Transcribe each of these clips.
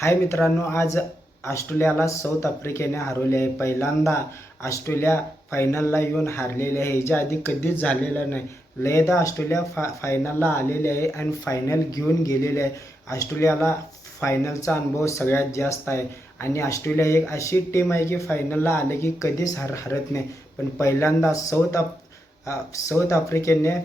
हाय मित्रांनो आज ऑस्ट्रेलियाला साऊथ आफ्रिकेने हरवले आहे. पहिल्यांदा ऑस्ट्रेलिया फायनलला येऊन हारलेले आहे. याच्या आधी कधीच झालेलं नाही. लयदा ऑस्ट्रेलिया फा फायनलला आलेले आहे आणि फायनल घेऊन गेलेले आहे. ऑस्ट्रेलियाला फायनलचा अनुभव सगळ्यात जास्त आहे. आणि ऑस्ट्रेलिया एक अशी टीम आहे की फायनलला आले की कधीच हर हरत नाही. पण पहिल्यांदा साऊथ अफ साऊथ आफ्रिकेने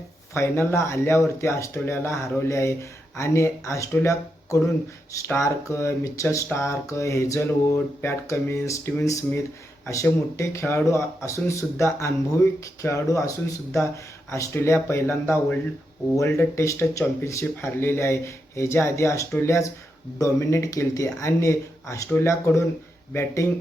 फायनलला आल्यावरती ऑस्ट्रेलियाला हरवले आहे. आणि ऑस्ट्रेलिया कडून Starc Mitchell Starc Hazlewood Pat Cummins Steven Smith असे मोठे खेळाडू असूनसुद्धा अनुभवी खेळाडू असूनसुद्धा ऑस्ट्रेलिया पहिल्यांदा वर्ल्ड वर्ल्ड टेस्ट चॅम्पियनशिप हारलेली आहे. ह्याच्या आधी ऑस्ट्रेलियाच डॉमिनेट केली ती आणि ऑस्ट्रेलियाकडून बॅटिंग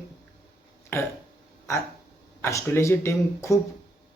ऑस्ट्रेलियाची टीम खूप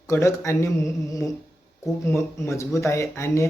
कडक आणि खूप म मजबूत आहे आणि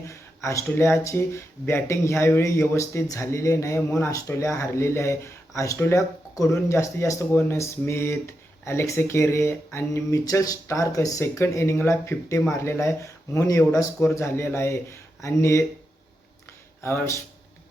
ऑस्ट्रेलियाची बॅटिंग ह्यावेळी व्यवस्थित झालेली नाही म्हणून ऑस्ट्रेलिया हरलेली आहे. ऑस्ट्रेलियाकडून जास्तीत जास्त कोण स्मिथ अलेक्से केरे आणि मिचल स्टार्क सेकंड इनिंगला फिफ्टी मारलेला आहे म्हणून एवढा स्कोर झालेला आहे. आणि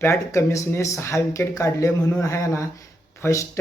पॅट कमिन्सने सहा विकेट काढले म्हणून आहे ना फर्स्ट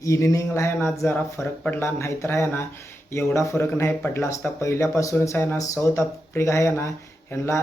इनिंगला आहे ना जरा फरक पडला नाही तर आहे ना एवढा फरक नाही पडला असता पहिल्यापासूनच आहे ना साऊथ आफ्रिका आहे ना ह्यांना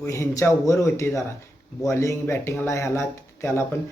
ह्यांच्या वर होते जरा. बॉलिंग बॅटिंगला ह्याला त्याला पण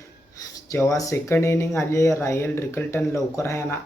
जेव्हा सेकंड इनिंग आली रायल रिकल्टन लवकर आहे ना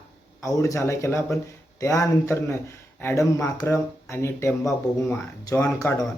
आऊट झाला केला. पण त्यानंतरनं ॲडम माक्रम आणि टेम्बा बबुमा जॉन काडॉन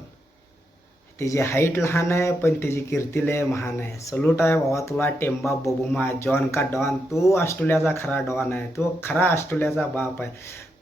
त्याची हाईट लहान आहे पण त्याची कीर्ती लय महान आहे. सलूट आहे भावा तुला टेम्बा बबुमा जॉन का डॉन तो ऑस्ट्रेलियाचा खरा डॉन आहे. तो खरा ऑस्ट्रेलियाचा बाप आहे.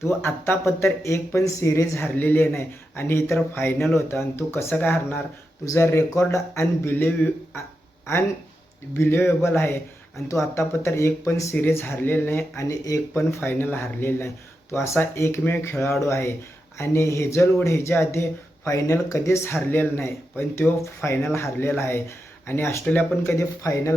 तू आत्तापत्तर एक पण सिरीज हरलेली नाही. आणि इतर फायनल होतं. आणि तू कसं काय हरणार? तुझा रेकॉर्ड अनबिलिव्ह अनबिलिव्हेबल आहे. आणि तू आत्तापत्तर एक पण सिरीज हरलेली नाही आणि एक पण फायनल हरलेली नाही. तो असा एकमेव खेळाडू आहे. आणि हेजलवूड ह्याच्या आधी फायनल कधीच हरलेलं नाही. पण तो फायनल हरलेला आहे. आणि ऑस्ट्रेलिया पण कधी फायनल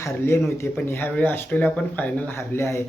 हरली नव्हते. पण ह्यावेळी ऑस्ट्रेलिया पण फायनल हरले आहे.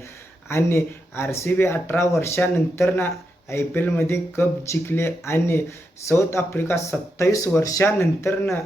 आणि आर सी बी अठरा वर्षानंतर ना आय पी एलमध्ये कप जिंकले आणि साऊथ आफ्रिका सत्तावीस वर्षानंतर ना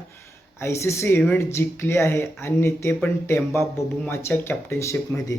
आय सी सी इव्हेंट जिंकली आहे आणि ते पण टेम्बा बबुमाच्या कॅप्टनशिपमध्ये.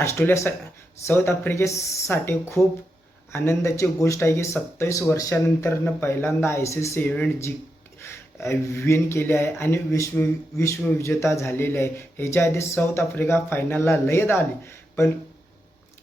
ऑस्ट्रेलिया सा साऊथ आफ्रिकेसाठी खूप आनंदाची गोष्ट आहे की सत्तावीस वर्षानंतरनं पहिल्यांदा आय सी सी इव्हेंट जिंक विन केले आहे आणि विश्व विश्वविजेता झालेले आहे. ह्याच्या आधी साऊथ आफ्रिका फायनलला लयत आली. पण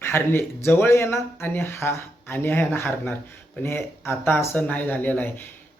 हारले जवळ येणार आणि हा आणि ह्यानं हारणार. पण हे आता असं नाही झालेलं आहे.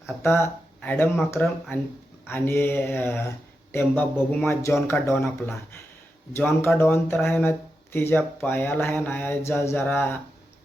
आता ॲडम माक्रम आणि आणि टेम्बा बबुमा जॉन का डॉन आपला. जॉन का डॉन तर आहे ना तिच्या पायाला आहे ना जा जरा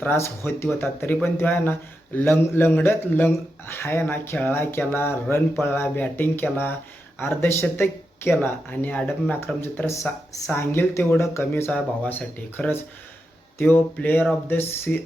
त्रास होती होता तरी पण तो आहे ना लंग लंगडत लंग आहे ना खेळला केला रन पळला बॅटिंग केला अर्धशतक केला आणि ॲडम मॅक्रमचं तर सा सांगेल तेवढं कमीच आहे भावासाठी. खरंच तो प्लेयर ऑफ द सी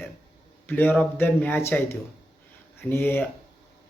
प्लेयर ऑफ द मॅच आहे तो आणि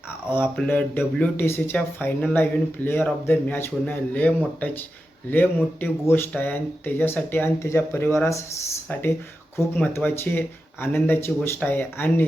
आपलं डब्ल्यू टी सीच्या फायनलला येऊन प्लेयर ऑफ द मॅच होणं लय मोठाच लय मोठी गोष्ट आहे आणि त्याच्यासाठी आणि त्याच्या परिवारासाठी खूप महत्त्वाची आनंदाची गोष्ट आहे. आणि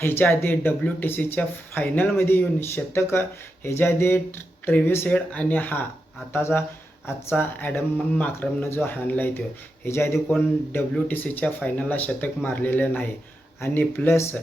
ह्याच्या आधी डब्ल्यू टी सीच्या फायनलमध्ये येऊन शतक ह्याच्या आधी ट्रेविस हेड आणि हा आताचा आजचा ॲडम माक्रमनं जो हाणला आहे तो ह्याच्या आधी कोण डब्ल्यू टी सीच्या फायनलला शतक मारलेलं नाही. आणि प्लस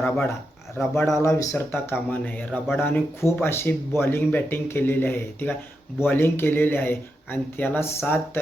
रबाडा रबाडाला विसरता कामा नये. रबाडाने खूप अशी बॉलिंग बॅटिंग केलेली आहे. ठीक आहे बॉलिंग केलेली आहे. आणि त्याला सात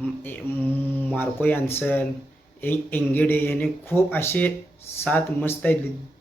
मार्को यान्सन एंगेडे याने खूप असे सात मस्त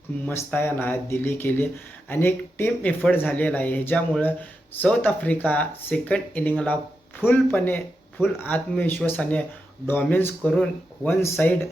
मस्त ना दिली केली. आणि एक टीम एफर्ट झालेला आहे. ह्याच्यामुळं साऊथ आफ्रिका सेकंड इनिंगला फुलपणे फुल आत्मविश्वासाने डॉमिन्स करून वन साईड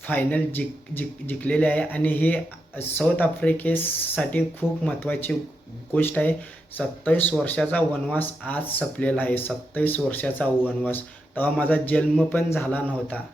फायनल जिक जिक जिंकलेले आहे. आणि हे साऊथ आफ्रिकेसाठी खूप महत्त्वाची गोष्ट आहे. सत्तावीस वर्षाचा वनवास आज संपलेला आहे. सत्तावीस वर्षाचा वनवास. तेव्हा माझा जन्म पण झाला नव्हता.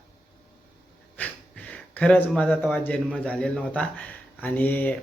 खरंच माझा तेव्हा जन्म झालेला नव्हता. आणि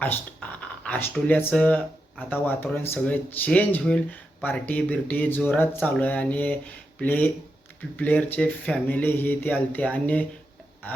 आस्ट आ- ऑस्ट्रेलियाचं आता वातावरण सगळे चेंज होईल. पार्टी बिर्टी जोरात चालू आहे आणि प्ले प्लेयरचे फॅमिली हे ते आलते. आणि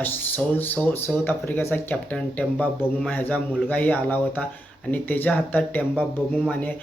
सौ सौ साऊथ आफ्रिकेचा कॅप्टन टेम्बा बमुमा ह्याचा मुलगाही आला होता. आणि त्याच्या हातात टेम्बा बमुमाने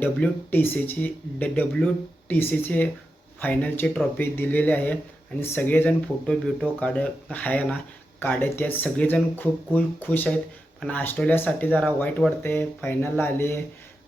डब्ल्यू टी सीची ड डब्ल्यू टी सीची फायनलची ट्रॉफी दिलेली आहे. आणि सगळेजण फोटो बिटो काढ आहे ना काढत आहेत. सगळेजण खूप खूप खुश आहेत. पण ऑस्ट्रेलियासाठी जरा वाईट वाटते फायनलला आले.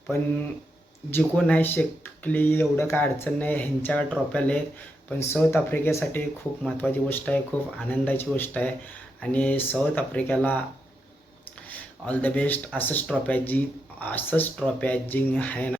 पण जिंकू नाही शकली एवढं काय अडचण नाही. ह्यांच्या ट्रॉफ्या आहेत पण साऊथ आफ्रिकेसाठी खूप महत्त्वाची गोष्ट आहे. खूप आनंदाची गोष्ट आहे. आणि साऊथ आफ्रिकेला ऑल द बेस्ट असंच ट्रॉफ्या जी असंच ट्रॉफ्या जिंग आहे ना.